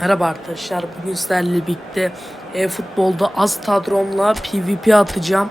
Merhaba arkadaşlar. Bugün sizlerle birlikte e-futbolda az kadromla PvP atacağım.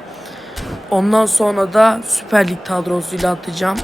Ondan sonra da Süper Lig kadrosuyla atacağım.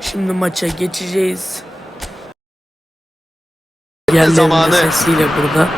Şimdi maça geçeceğiz. Yerlerin zamanı. sesiyle burada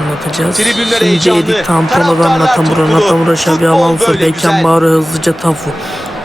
anlatacağız. Tribünler Şimdi heyecanlı. Edik Tampona'dan tutkulu. Natamura Şabi Alonso, böyle Beckham güzel. Bauer hızlıca Tafu.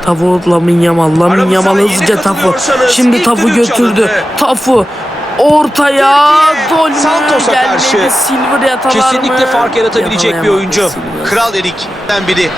Tafu Lamin Yamal, Lamin Yamal hızlıca Tafu. Şimdi Tafu götürdü. Tafu ortaya gol? Santos'a karşı yatalar mı? Kesinlikle fark yaratabilecek bir oyuncu. Silver. Kral Erik'ten biri.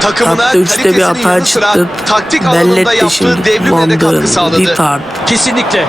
Takımına Hatta üçte bir hata yanı sıra çıktı. taktik alanında Belletti yaptığı şimdi devrimle de katkı kullandı. sağladı. Retard. Kesinlikle.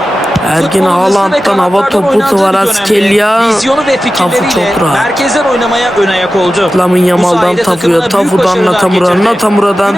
Ergin Futbolun hızlı ve Haaland'dan hava kanatlardan topu oynandığı bir Kvaratskhelia. dönemde Vizyonu ve Tafu fikirleriyle çok rahat. merkezden oynamaya ön ayak oldu. Lamin Yamal'dan büyük Tafu'dan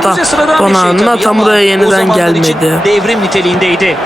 Ta- sıradan bir Tona, şey o yeniden gelmedi. Devrim niteliğindeydi.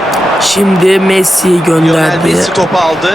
Şimdi Messi'yi gönderdi. Messi topu aldı.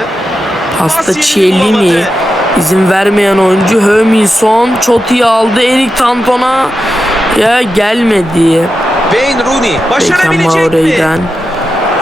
Hasta Pas yerini Chiellini bulamadı. izin vermeyen oyuncu Höminson çok iyi aldı. Erik Cantona ya gelmedi. Wayne Rooney Beckham başarabilecek mi? Maure'den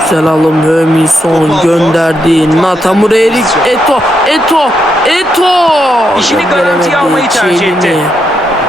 güzel alım Höminson gönderdi. Natamura Erik Eto Eto Eto İşini garantiye almayı tercih etti.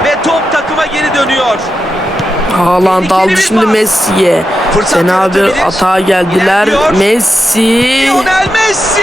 Ve top takıma geri dönüyor. Haaland aldı şimdi. Messi'ye. Fena bir atağa geldiler. Messi. Lionel Messi.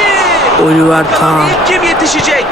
Oliver Kahn. kim yetişecek?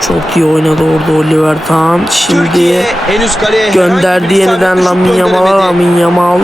Çok iyi oynadı orada Oliver Kahn. Şimdi Türkiye henüz kaleye gönderdi yeniden Lamin Yamal'a. Lamin Yamal.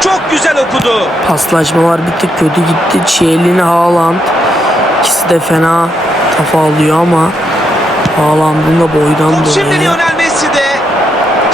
Çok güzel okudu. Paslaşmalar bir tık kötü gitti. Chiellini Haaland. İkisi de fena kafa alıyor ama Haaland'ın da boydan dolayı. Lionel Messi'de.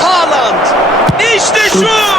Haaland.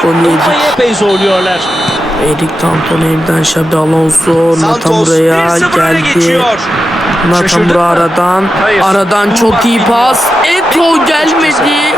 Kupayı epey zorluyorlar. Erik Cantona Şabi Alonso Santos 1-0 öne geldi. geçiyor. Mı? aradan. Hayır. Aradan çok Durmak iyi pas. Eto gelmedi.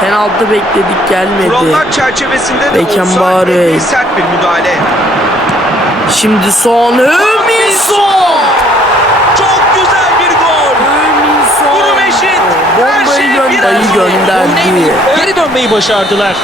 Penaltı bekledik gelmedi. Kurallar çerçevesinde de Beckham offside Bauer. epey sert bir müdahale. Şimdi son Hüminson. Çok güzel bir gol. Hüminson. Durum eşit. Her Bombayı şey bir gönderdi. Geri dönmeyi başardılar.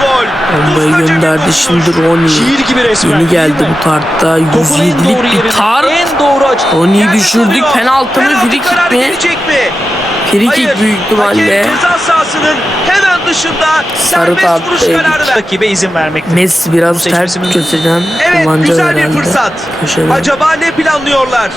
Gol. Bombayı gönderdi şimdi Roni. Şiir gibi resmen. Yeni geldi bu en 107'lik doğru bir açı. Roni'yi düşürdük. Penaltı mı? Free kick mi? Free kick büyük ihtimalle. Ceza sahasının hemen dışında Sarı serbest vuruş kararı ver. Rakibe izin vermek. Messi biraz ters köşeden Evet kullanacak güzel bir fırsat. Köşeden. Acaba ne planlıyorlar?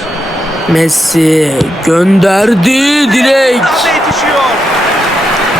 Messi gönderdi direkt. Daha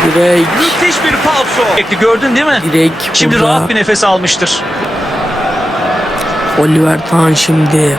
Direkt. Müthiş bir falso. Gördün değil mi? Direkt Şimdi burada. rahat bir nefes almıştır. Oliver Tan şimdi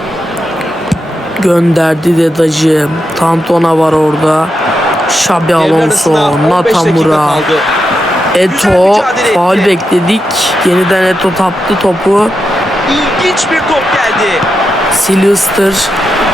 gönderdi dedacı. Tantona var orada. Xabi Alonso, arasına 15 dakika Natamura, Eto, etti. bekledik. Yeniden Eto taptı topu. İlginç bir top geldi. Sylvester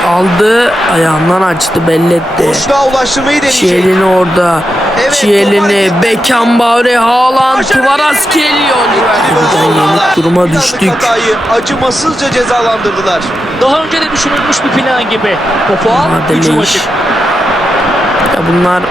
aldı, ayağından açtı, belli etti. Boşluğa ulaştırmayı deneyecek. Chiellini orada. Evet, Chiellini, toparlayın. Beckham Baure, Haaland, Başarı Kvaratskhelia. Buradan yenik duruma düştük. hatayı acımasızca cezalandırdılar. Daha önce de düşünülmüş bir plan gibi. Topu al, hücum açık. Ya bunlar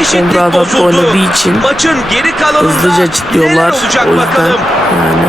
Eşitlik bozuldu. oynadığı için Maçın geri kalanında hızlıca olacak O yüzden bakalım. yani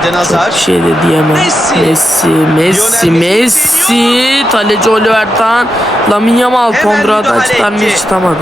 Eden çok Hazar. bir şey de diyemem. Messi. Messi, Messi, Messi Taleci Oliver Tan, Lamine Yamal Hemen kontra atak müdahale çıkarmış etti. çıkamadı.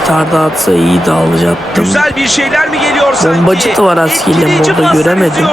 Bir tane daha atsa iyi de alacaktım. Güzel bir şeyler mi geliyor sanki? Bombacı Etkileyici orada paslar göremedim.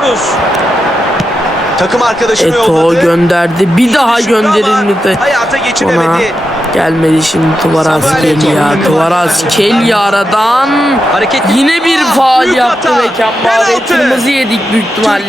Takım arkadaşını Eto yolladı. gönderdi. Bir daha Düşündü ama gönderilmedi. Hayata Ona geçiremedi. Gelmedi şimdi Kvaratskhelia. Kvaratskhelia aradan Hareket yine bir büyük yaptı hata. ve Kambare Penaltı. kırmızı yedik büyük ihtimalle.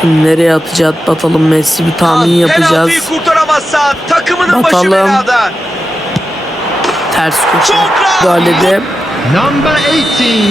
Şimdi nereye atacağız? Batalım Messi bir tahmin yapacağız. Penaltıyı kurtaramazsa takımının başı belada. Ters köşe. Müdahalede Number 18.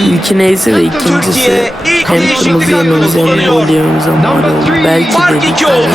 ilki neyse de ikincisi hem kırmızı yememiz hem gol yememize mal oldu. Belki de bir tane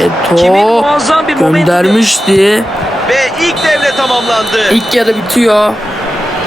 Eto göndermişti. Ve ilk devre tamamlandı. İlk yarı bitiyor.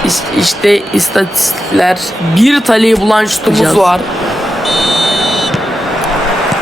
İşte, işte istatistikler bir taleyi bulan şutumuz var.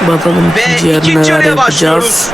Bakalım ikinci yarı neler yapacağız.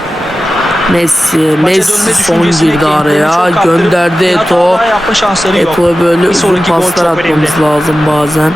Messi, Messi son girdi araya. Gönderdi bir Eto. Eto'ya böyle Bir uzun paslar atmamız önemli. lazım bazen.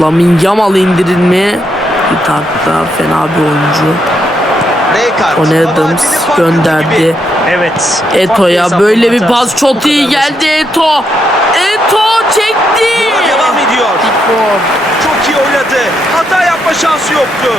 Lamin Yamal indirilme. Ditard da fena bir oyuncu. Tony Adams gönderdi. Evet. Eto'ya böyle bir pas çok iyi geldi Eto. Eto çekti. Devam ediyor. Çok iyi oynadı. Hata yapma şansı yoktu.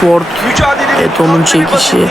Ford. Mücadelenin Eto'nun çekişi.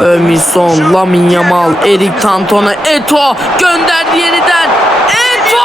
Ömison, Lamin Yamal, Erik. Cantona, Eto gönderdi yeniden. Eto!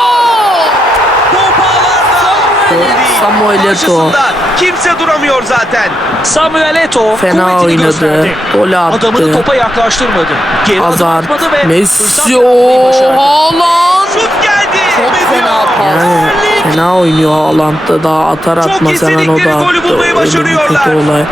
Samuel. Karşısında Kimse duramıyor zaten. Samuel Eto'o Fena oynadı. Gol attı. Adamını topa yaklaştırmadı. Geri Hazard, Messi. Haaland. Şut geldi. Çok fena pas. Yani fena oynuyor Haaland'da daha atar atmaz hemen o da golü attı. bulmayı Öyle bir başarıyorlar. kötü olay.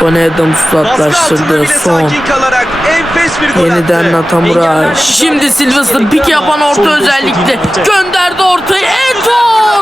Tony Adams uzaklaştırdı son. sakin kalarak enfes bir gol Yeniden. Natamura. Şimdi etmesi pik yapan orta son özellikle gönderdi ortayı. Eto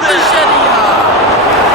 dışarıya.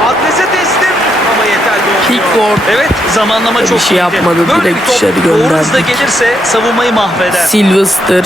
Adrese teslim ama yeterli olmuyor. Pickford Evet zamanlama Bir çok şey yapmadı, Böyle direkt bir top dışarı Doğru gönderdi. hızla gelirse savunmayı mahveder. Sylvester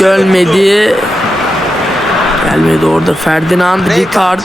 görmedi. Gelmedi orada Ferdinand Rijkaard.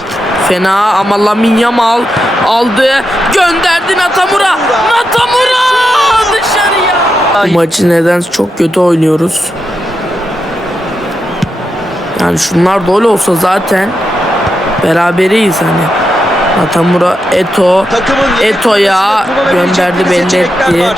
Fena ama Lamin Yamal aldı gönderdi Natamura Natamura dışarıya Bu maçı neden çok kötü oynuyoruz yani şunlar da öyle olsa zaten berabereyiz hani Natamura Eto Eto'ya gönderdi belli etti.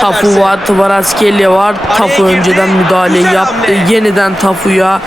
Tafu var, Tvaratskhelia var. Tafu önceden müdahale yaptı. hamle. Yeniden Tafu'ya.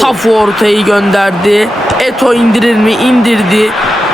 Tafu ortayı gönderdi. Eto indirir mi? İndirdi.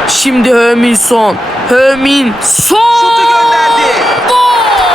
Şimdi Hömin son. Hömin son. Şutu gönderdi. Gol!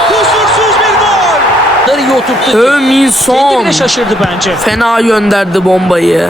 Kusursuz bir gol. Bunları iyi oturttu. ki. Hömin Kendi son. bile şaşırdı bence. Fena gönderdi bombayı.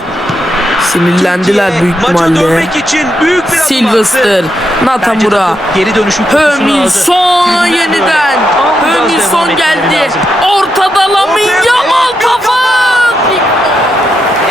Sinirlendiler Türkiye büyük Maça ihtimalle. dönmek için büyük bir. Bence Natamura. geri kokusunu Hömin son yeniden. Hömin son geldi. Ortada Lamin Ortaya- Yamal Evet, kafa.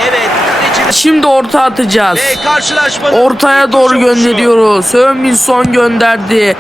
Evet kaleciler Şimdi orta atacağız. ve Ortaya doğru gönderiyoruz. Hömin son gönderdi.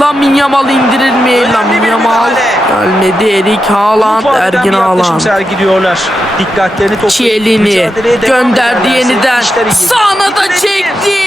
Lamin Yamal indirir mi? Lamin Yamal gelmedi. Erik Haaland, Ergin Haaland. sergiliyorlar. Dikkatlerini toplayıp devam gönderdi yeniden. Sağına da çekti.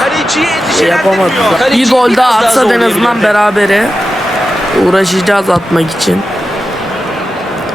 Kaleciyi yapamadı. endişelendiriyor. Kaleci Bir gol daha atsa en azından berabere. Uğraşacağız atmak için.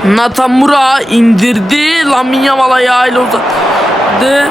Natamura indirdi. Lamin Yamal ayağıyla uzattı.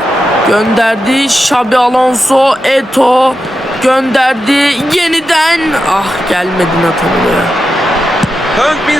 Gönderdi. Xabi Alonso. Eto. Gönderdi. Yeniden. Ah gelmedi Natamura'ya. Alanda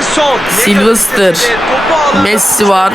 Messi var.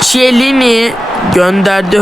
Chiellini gönderdi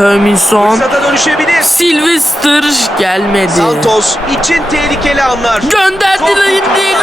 dönüşebilir. Sylvester gelmedi. Santos için tehlikeli anlar. Gönderdi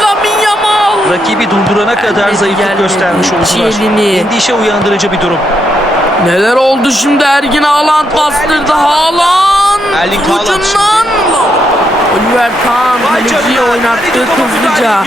Lamin Yamal. Rakibi durdurana kadar zayıflık göstermiş oldular. Endişe uyandırıcı bir durum. Neler oldu şimdi Ergin Haaland bastırdı Haaland Erling Haaland ucundan Oliver Kahn kaleciyi oynattı hızlıca.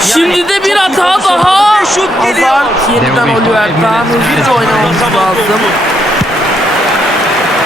Şimdi de bir hata daha Bir şut geliyor. Hazard yeniden Oliver Kahn hızlıca oynamamız lazım.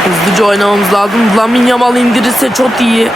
Hızlıca oynamamız lazım Lamin Yamal indirirse çok iyi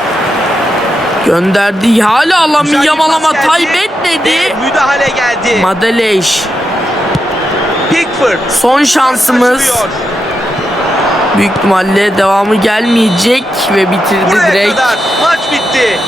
Gönderdi hala Lamin Güzel bir Yamal pas ama geldi. kaybetmedi Müdahale geldi. Madeleş Pickford. Son şansımız Kaçırıyor. Büyük ihtimalle devamı gelmeyecek ve bitirdi Buraya direkt. kadar maç bitti.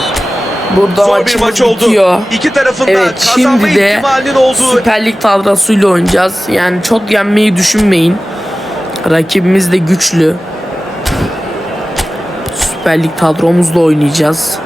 Burada Zor bir maç oldu. bitiyor. İki tarafında Evet şimdi de olduğu Süper Lig kadrosuyla oynayacağız. Yani çok yenmeyi düşünmeyin. Rakibimiz de güçlü. Süper Lig kadromuzla oynayacağız.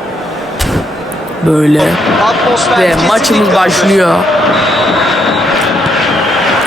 Böyle atmosfer ve maçımız başlıyor.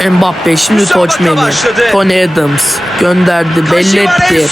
Mbappe şimdi Toçmen'i. Tony Adams gönderdi, belli etti.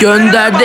Gönderdi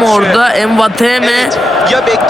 karşı. orada. Envatem Evet,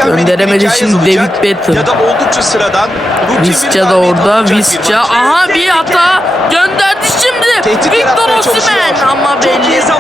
Gönderemedi şimdi David Beckham. Ya da oldukça sıradan Visca da orada. Visca. Aha bir hata gönderdi şimdi. Tehdit Victor. Osimhen ama belli etti.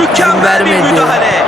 Mükemmel bir müdahale.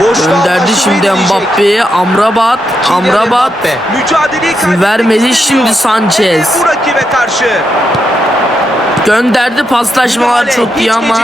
Gönderdi şimdi. Mbappe'ye. Amrabat. Amrabat. Vermedi, şimdi Sanchez. Hele bu rakibe karşı. Gönderdi paslaşmalar çok iyi ama.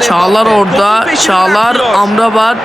Çağlar orada. Çağlar. Amrabat.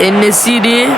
Ennesiri.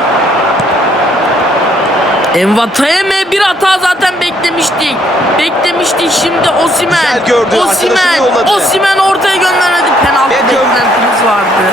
Envatayeme bir hata zaten beklemiştik. Beklemiştik şimdi Osimen. Osimen. Osimen ortaya göndermedi. Penaltı Beckham. beklentimiz vardı.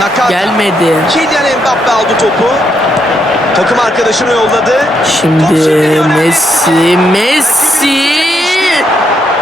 Nakata. Gelmedi. Kylian Mbappe aldı topu. Takım arkadaşını yolladı. Şimdi Lionel Messi, Messi.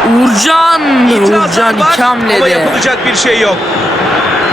Uğurcan, İtirazlar Uğurcan iki ama hamlede. yapılacak bir şey yok.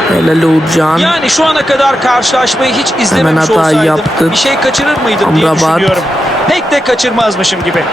Helal Uğurcan. Yani şu ana kadar karşılaşmayı hiç izlememiş hatayı olsaydım yaptın. bir şey kaçırır mıydım diye Amrabat. düşünüyorum. Pek de kaçırmazmışım gibi.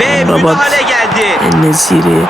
Ve Amrabat. müdahale geldi. Gönderiyor.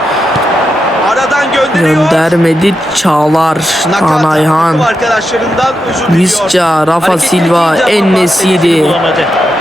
Göndermedi. Çağlar, Nakata Kaan Ayhan, takım arkadaşlarından özür diliyor. Visca, Rafa Hareketli Silva.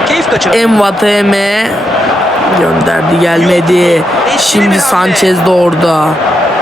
Keyif kaçırdı. Envateme gönderdi gelmedi. Şimdi Sanchez de orada.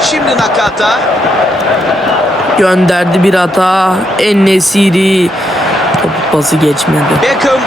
Şimdi Nakata. Gönderdi bir hata. Enesiri top pası geçmedi. Beckham.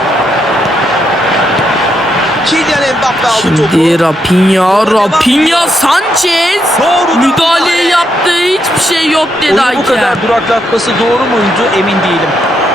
Mbappe aldı. Şimdi Rapinha, Rapinha Sanchez Doğrudan müdahale yaptı. Hiçbir şey yok dedi Oyunu bu kadar duraklatması doğru muydu emin değilim.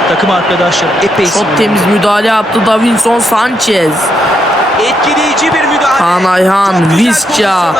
Takım arkadaşları epey Çok temiz müdahale yaptı Davinson Sanchez. Etkileyici bir müdahale. Kaan Ayhan, Visca.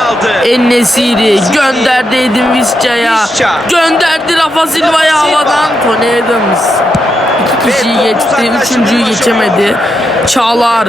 Ennesiri gönderdi Edin Visca'ya. Visca. Gönderdi Rafa Silva'ya havadan. Tony Adams. İki kişiyi geçti, üçüncüyü geçemedi. Çağlar,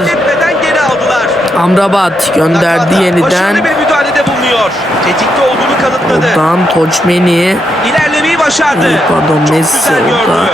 aldılar. Amrabat gönderdi Nakata yeniden. Başarılı bir müdahalede bulunuyor. Tetikte olduğunu kanıtladı. Oradan Toçmeni, İlerlemeyi başardı. Pardon Çok Messi orada.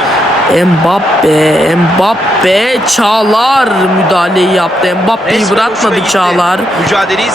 Mbappe, Mbappe, Çağlar müdahaleyi yaptı. Mbappe'yi bırakmadı. Çağlar.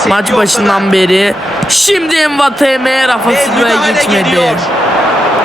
Maç başından beri. Şimdi Mbappe Rafa Silva'ya geçmedi. geliyor.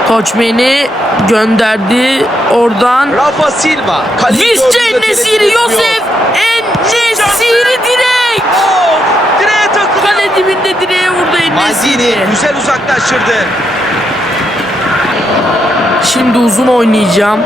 Toçmeni gönderdi oradan. Rafa Silva. Visca gördüğünde Enesiri, tereddüt Yosef Enesiri direkt. Oh, direğe takılıyor. Kale dibinde direğe vurdu Enesiri. güzel uzaklaştırdı. Şimdi uzun oynayacağım.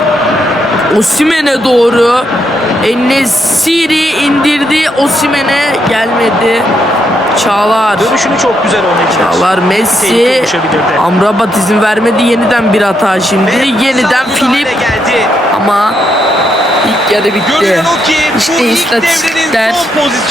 Osimhen'e doğru. Enesiri indirdi. Osimhen'e gelmedi. Çağlar. Dönüşünü çok güzel oynadılar. Çağlar Messi. Amrabat izin vermedi. Yeniden bir hata şimdi. Ve Yeniden Filip ama yarı bitti. İşte istatistikler.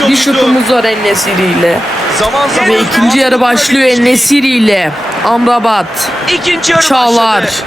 Bir şutumuz var Enesiri ile. Zaman zaman Ve ikinci yarı başlıyor Enesiri ile. Amrabat. İkinci yarı Çağlar. başladı.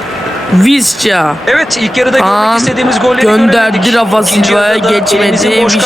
Visca. Evet ilk yarıda Kaan görmek istediğimiz golleri gönderdi. Rafa Silva'ya geçmedi.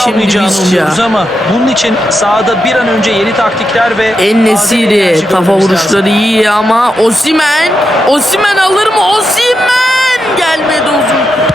Şimdi umuyoruz ama bunun için sahada bir an önce yeni taktikler ve Enesiri enerji kafa vuruşları lazım. iyi ama Osimen Osimen alır mı? Osimen gelmedi uzun.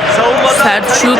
Sert şut.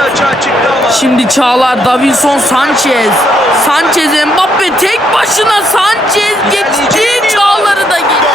Şimdi Çağlar, Davinson, Sanchez. Sanchez, Mbappe tek başına Sanchez geçti. Çağlar'ı da geçti.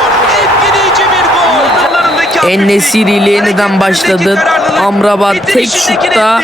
Etkileyici bir gol. Aralarındaki En-Nesyri ile hafiflik, yeniden başladı. Amrabat tek şutta.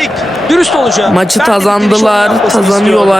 Dürüst olacağım. Maçı kazanıyorlar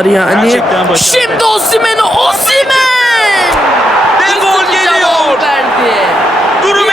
istiyorum. yani. Şimdi Osimhen'e Osimhen! Ve gol Üstü geliyor. cevap verdi. Durum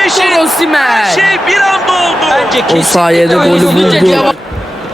Her şey bir anda oldu. Bence O sayede golü buldu.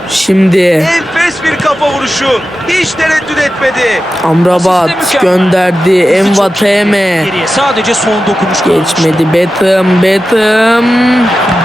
Şimdi Enfes bir kafa vuruşu. Hiç tereddüt etmedi. Amrabat gönderdi. Envateme. Sadece son dokunuş. Geçmedi Betim, Betim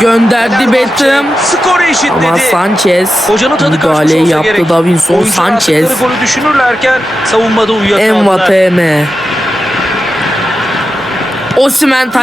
gönderdi Betim. Skoru Ama eşitledi. Sanchez Hocanın tadı kaçmış müdahaleyi olsa yaptı gerek. Davinson Oyuncular Sanchez. golü düşünürlerken savunmada uyuyakaldılar. Envateme.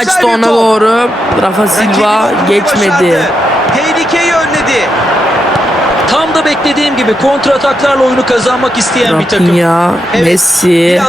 Taçtı bir ona top. doğru. Rafa Silva geçmedi. Tehlikeyi önledi. Tam da beklediğim gibi kontra ataklarla oyunu kazanmak isteyen bir takım. Rapinha, Evet, Messi,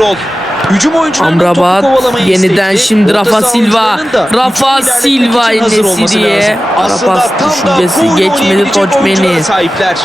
ol. Hücum Amrabat yeniden istekli. şimdi Orta Rafa Silva Rafa Silva lazım. Aslında Rafa tam da bu düşüncesi geçmedi sahipler.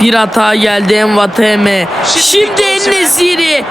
bir hata geldi Envateme Şimdi şimdi. Enesiri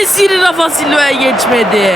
Enesiri Rafa Silva'ya geçmedi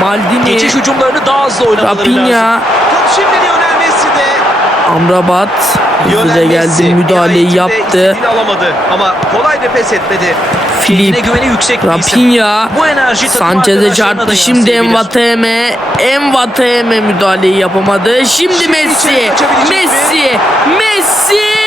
Maldini Geçiş hücumlarını daha hızlı oynamaları lazım. Rapinha Top şimdi Lionel Messi'de. Amrabat hızlıca geldi müdahaleyi yaptı alamadı ama kolay da pes etmedi. Filip güveni yüksek. Rapinha Sanchez'e çarptı şimdi. Envateme Envateme müdahaleyi yapamadı şimdi Şimdi Messi? Messi Messi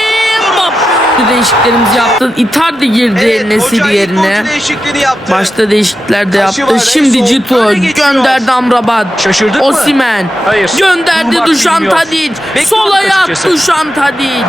Mbappe değişikliklerimizi yaptı Icardi girdi Evet, Nesiri yerine oyuncu değişikliğini yaptı. Başta değişiklikler de yaptı. var, Şimdi Cito gönderdi Amrabat. Şaşırdık mı? Osimhen Hayır. gönderdi Dušan bilmiyor. Tadic. Sol ayak. Dušan Tadic.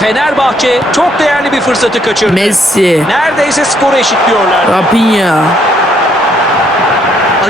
Fenerbahçe çok değerli bir fırsatı kaçırdı. Messi, Neredeyse skoru eşitliyorlar. Rapinha.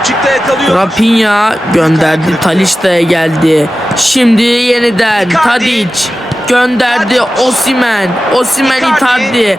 Açıkta yakalıyor. Rafinha gönderdi. Talişta'ya geldi. Şimdi yeniden Icardi. Tadic gönderdi. Osimen. Osimen Icardi.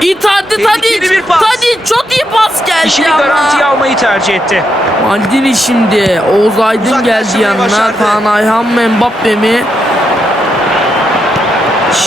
Icardi. Tadic. Tadic çok iyi pas geldi İşini ama. garantiye almayı tercih etti. Maldini şimdi. Oğuz Aydın geldi yanına. Kaan Ayhan mı Mbappe mi?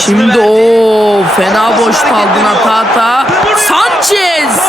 Şimdi o fena boş kaldın. Vuruyor. Sanchez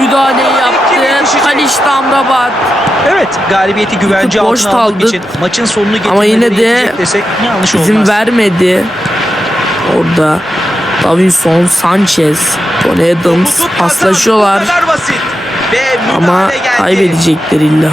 müdahaleyi yaptı. yetişecek? Talişta Amrabat. Evet galibiyeti güvence boş altına almak kaldı. için maçın sonunu Ama yine de desek yanlış İzin olmaz. vermedi. Orada Davinson, Sanchez, Tony Adams paslaşıyorlar. Ama kaybedecekler illa.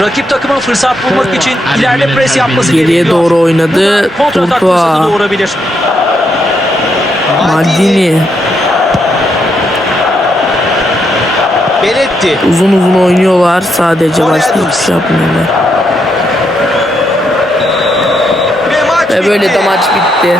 Rakip takıma fırsat bulmak için ileride pres yapması Geriye gerekiyor. doğru Bu oynadı. fırsatı doğurabilir. Maldini Belletti. uzun uzun oynuyorlar sadece başka hiçbir şey yapmıyorlar. Ve maç Ve böyle de maç bitti.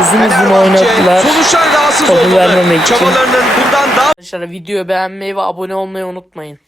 Uzun uzun rahatsız Topu vermemek için. Çabalarının bundan daha Arkadaşlar videoyu beğenmeyi ve abone olmayı unutmayın.